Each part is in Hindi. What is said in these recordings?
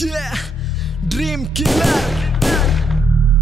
Yeah, Dream Killer.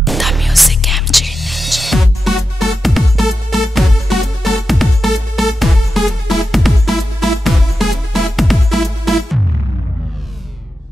The Music MG.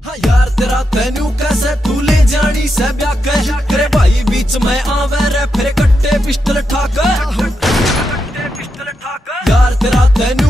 हाँ यार तेरा तेनू कैसे तू ले जानी से ब्याह कर तेरे भाई बीच में आवे रे फिर कट्टे पिस्टल ठाकर यार तेरा तेनू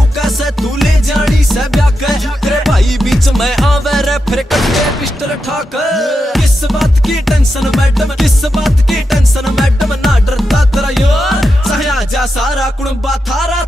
कट्टे पिस्टल ठाकर किस बात की टेंशन मैडम किस बात की टेंशन मैडम ना डरता तेरा यार सहे आजा सारा कुड़बा थारा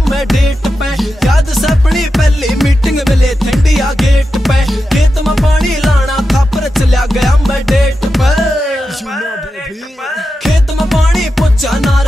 ਆਇਆ ਡੇਟ ਪੈ। ਯਾਦ ਸਪਣੀ ਪਹਿਲੀ ਮੀਟਿੰਗ ਵੇਲੇ ਠੰਡੀ ਗੇਟ ਪੈ। ਖੇਤ ਪਾਣੀ ਲਾਣਾ ਖਾਪਰ ਚਲਿਆ ਗਿਆ ਮੈਂ ਡੇਟ ਪੈ। ਪਾਣੀ ਪੁੱਛਾ ਨਾ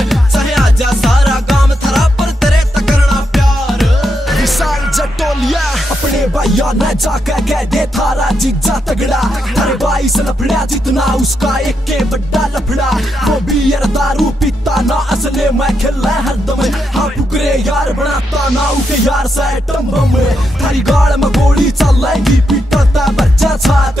भैया न जाकर कह दे थारा जिग्जा तगड़ा थारे बाईस लफड़ा जितना उसका एक के बड़ा लफड़ा वो भी यार दारू पीता ना असले मैं खिला हरदम हाँ पुकरे यार बनाता ना उसके यार सैटम बम थारी गाड़ में गोली चलेगी पीटता बच्चा छात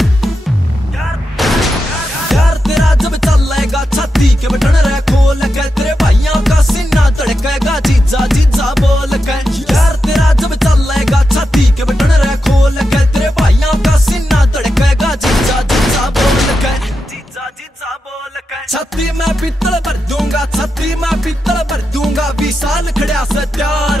छत्री मैं पित्तल भर दूँगा छत्री मैं पित्तल भर दूँगा, विशाल खड़ा सत्यार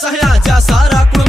सहया जा सारा कुछ